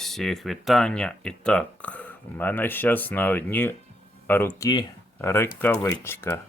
Всіх вітання. І так, у мене зараз на одній руці рукавичка.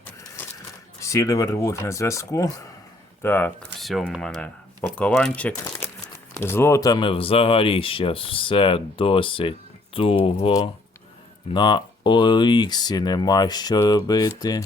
Сільвервуд на зв'язку. Так, все в мене пакованчик. З лотами взагалі зараз все досить туго. На Оліксі нема що робити.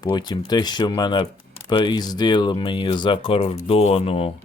Потім те, що в мене приїздило мені за кордону.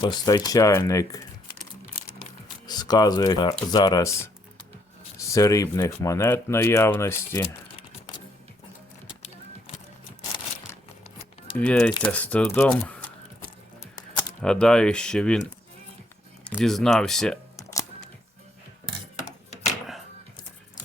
Постачальник сказує зараз срібних монет наявності. Віриться з трудом. Гадаю, що він дізнався,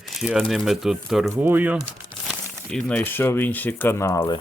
що я ними тут торгую і знайшов інші канали.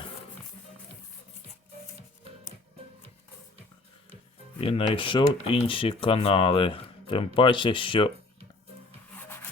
Знайшов інші канали. Тим паче, що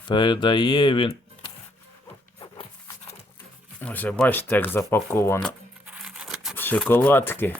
передає він. Ось бачите, як запаковано шоколадки.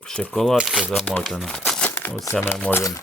В Шоколадки замотано. Оце ми можемо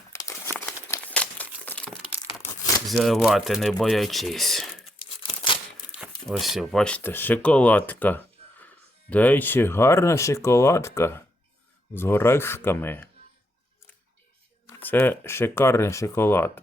зірвати, не боячись. Ось, бачите, шоколадка. До гарна шоколадка з горішками. Це шикарний шоколад.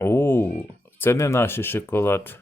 У, це не наш шоколад.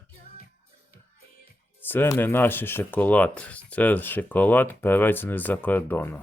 Це не наш шоколад. Це шоколад перевезений з-за кордону.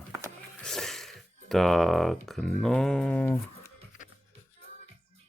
Так, ну.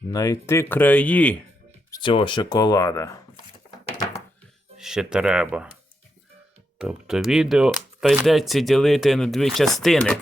Найти краї з цього шоколада. Ще треба. Тобто відео прийдеться ділити на дві частини.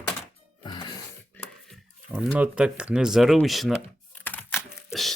Воно так незаручно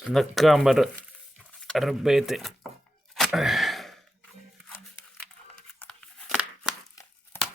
на камеру робити.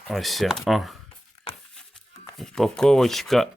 Ось. О. Упаковочка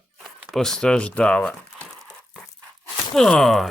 постраждала. Ой.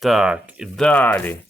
Так, і далі.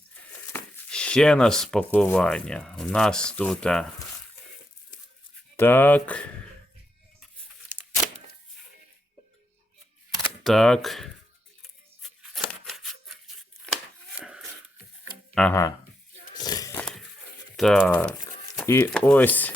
Ще на спакування. У нас тут. а, Так. Так. Ага. Так. І ось.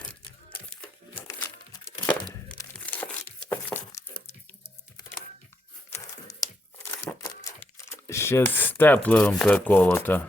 Ще з степлером приколото.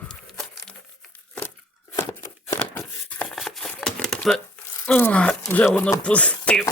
Вже воно пустив.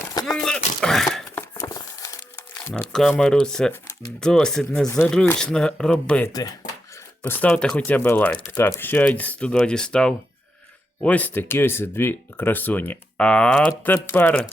На камеру це досить незручно робити. Поставте хоча б лайк. Так, що я туди дістав? Ось такі ось дві красуні. А тепер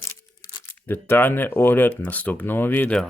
детальний огляд наступного відео.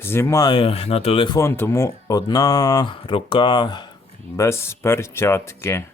Знімаю на телефон, тому одна рука без перчатки.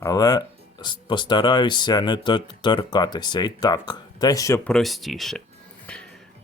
Але постараюся не торкатися. І так, те, що простіше.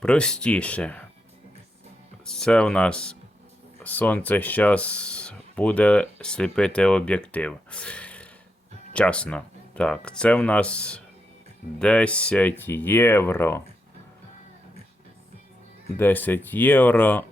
Простіше. Це у нас сонце зараз буде сліпити об'єктив. Часно. Так, це в нас 10 євро. 10 євро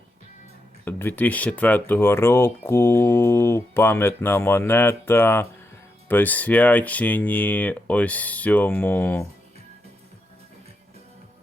2004 року. Пам'ятна монета. Присвячені ось цьому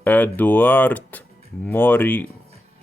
Едуард Морі...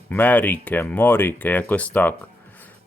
Меріке, Моріке, якось так.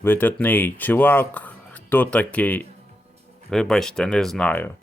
Видатний чувак. Хто такий? Вибачте, не знаю.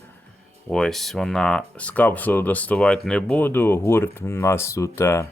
Ось вона з капсули доставати не буду. Гурт у нас тут е,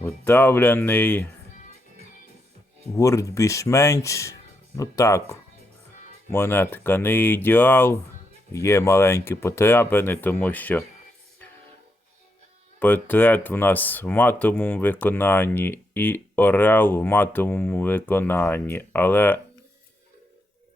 вдавлений. Гурт більш-менш. Ну так. Монетка не ідеал. Є маленькі потрапини, тому що портрет у нас в матовому виконанні і орел в матовому виконанні. Але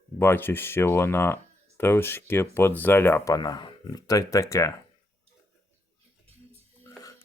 бачу, що вона трошки подзаляпана. Та таке.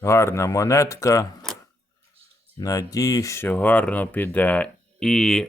Гарна монетка. Надію, що гарно піде. І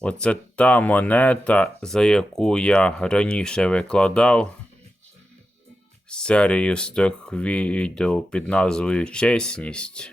Оце та монета, за яку я раніше викладав серію з тих відео під назвою Чесність.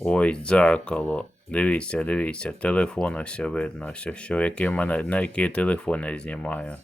Ой, дзеркало. Дивіться, дивіться, телефон ось видно, ось, що який мене, на який телефон я знімаю.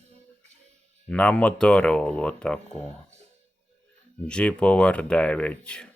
На Motorola таку. G Power 9.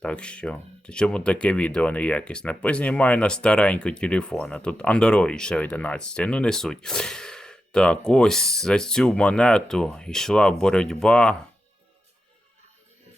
Так що. Чому таке відео неякісне? Познімаю на старенький телефон, а тут Android ще 11, ну не суть. Так, ось за цю монету йшла боротьба.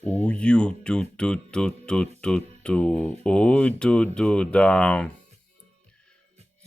Ую ту ту ту ту ту ту Ой ту ту да.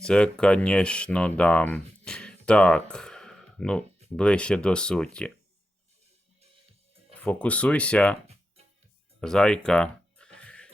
Це, конечно, да. Так. Ну, ближче до суті. Фокусуйся, зайка.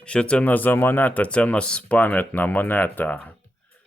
Що це в нас за монета? Це в нас пам'ятна монета.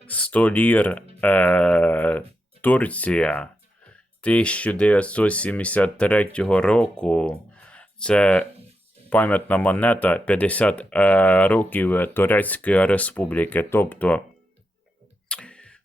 100 лір е, Турція 1973 року. Це пам'ятна монета 50 е, років Турецької Республіки. Тобто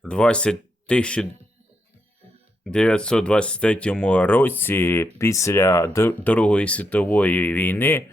20 1923 році, після Другої світової війни,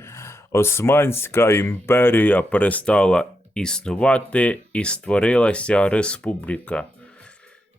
Османська імперія перестала існувати і створилася республіка.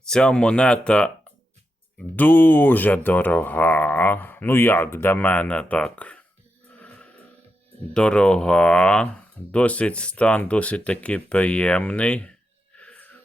Ця монета дуже дорога. Ну як для мене так? Дорога. Досить стан, досить таки приємний.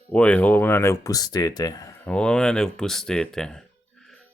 Ой, головне не впустити. Головне не впустити.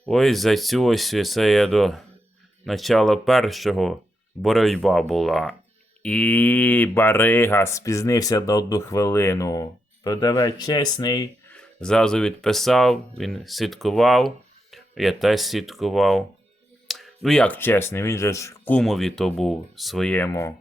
Ось за цю ось це я до начала першого боротьба була. І Барига спізнився на одну хвилину. Продавець чесний, зразу відписав, він слідкував. Я теж слідкував. Ну як чесний, він же ж кумові то був своєму.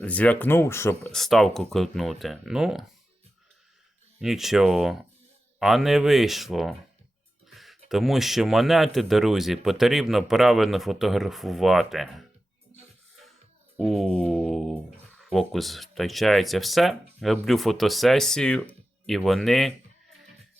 Зв'якнув, щоб ставку крутнути. Ну, нічого. А не вийшло. Тому що монети, друзі, потрібно правильно фотографувати. У фокус втрачається все. Роблю фотосесію, і вони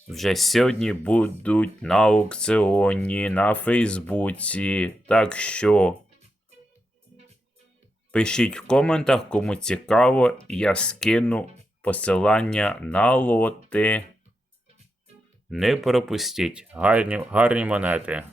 вже сьогодні будуть на аукціоні, на Фейсбуці. Так що пишіть в коментах, кому цікаво, я скину посилання на лоти. Не пропустіть гарні, гарні монети.